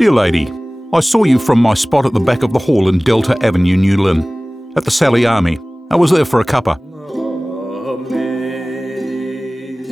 Dear lady, I saw you from my spot at the back of the hall in Delta Avenue, New Lynn, at the Sally Army. I was there for a cuppa.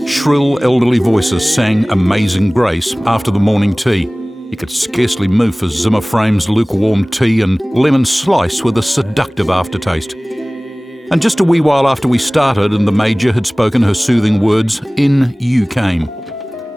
Shrill elderly voices sang Amazing Grace after the morning tea. You could scarcely move for Zimmer Frame's lukewarm tea and lemon slice with a seductive aftertaste. And just a wee while after we started and the Major had spoken her soothing words, in you came.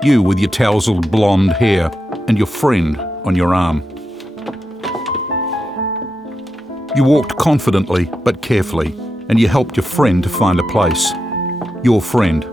You with your tousled blonde hair and your friend on your arm. You walked confidently but carefully, and you helped your friend to find a place. Your friend,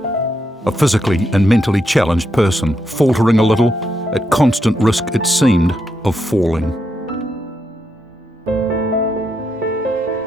a physically and mentally challenged person, faltering a little, at constant risk, it seemed, of falling.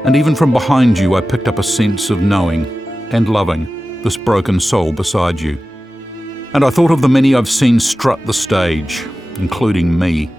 And even from behind you, I picked up a sense of knowing and loving this broken soul beside you. And I thought of the many I've seen strut the stage, including me.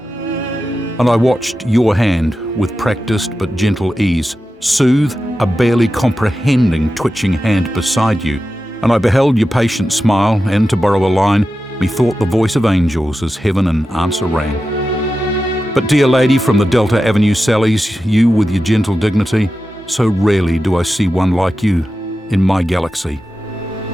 And I watched your hand, with practiced but gentle ease, soothe a barely comprehending twitching hand beside you. And I beheld your patient smile, and to borrow a line, methought the voice of angels as heaven in answer rang. But, dear lady from the Delta Avenue Sallies, you with your gentle dignity, so rarely do I see one like you in my galaxy.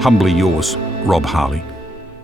Humbly yours, Rob Harley.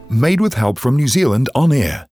Made with help from New Zealand On Air.